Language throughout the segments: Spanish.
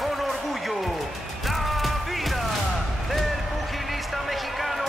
con orgullo la vida del pugilista mexicano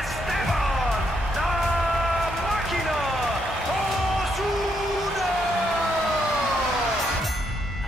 Esteban La Máquina Osuna.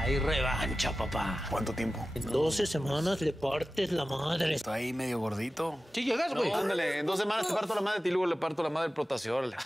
Hay revancha, papá. ¿Cuánto tiempo? En 12 semanas le partes la madre. Está ahí medio gordito. Sí, llegas, güey. No, ándale, en dos semanas te parto la madre y luego le parto la madre al protaciol.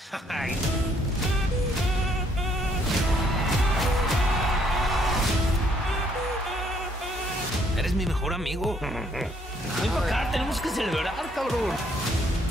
Eres mi mejor amigo. Ven para acá, tenemos que celebrar, cabrón.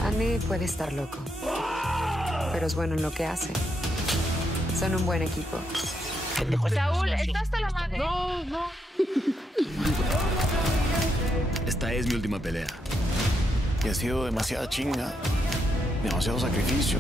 Andy puede estar loco, pero es bueno en lo que hace. Son un buen equipo. Saúl, está hasta la madre. No, no. Esta es mi última pelea. Y ha sido demasiada chinga, demasiado sacrificio.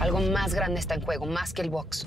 Algo más grande está en juego, más que el box.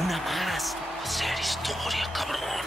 Una más. Hacer historia, cabrón.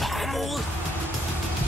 Vamos.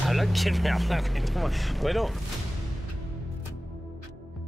Habla quién me habla. Bueno.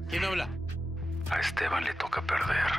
¿Quién habla? A Esteban le toca perder.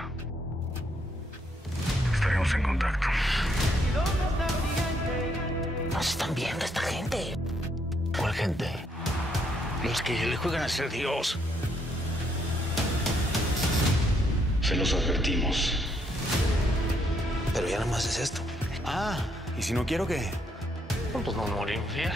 Estaremos en contacto. Nos están viendo esta gente. ¿Cuál gente? Los que le juegan a ser Dios. Se los advertimos. Pero ya nada más es esto. Ah, ¿y si no quiero qué? Pues no morimos, ya.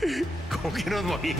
¿Cómo que nos morir?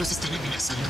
Nos están amenazando.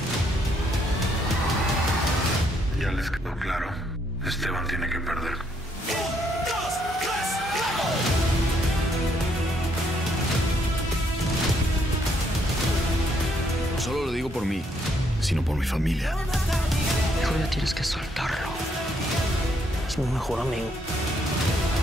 Ya les quedó claro. Esteban tiene que perder. No solo lo digo por mí, sino por mi familia. Hijo, ya tienes que soltarlo. Es mi mejor amigo.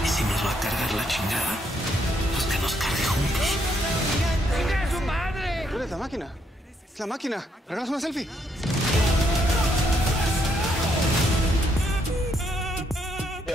Y si nos va a cargar la chingada, pues que nos cargue juntos. es la máquina? Es la máquina. ¿Regalas una selfie?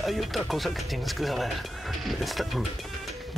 Hay otra cosa que tienes que saber. Me, está-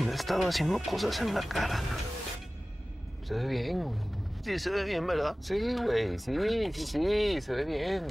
me he estado haciendo cosas en la cara. Se ve bien. Sí, se ve bien, ¿verdad? Sí, güey, sí, sí, sí, se ve bien.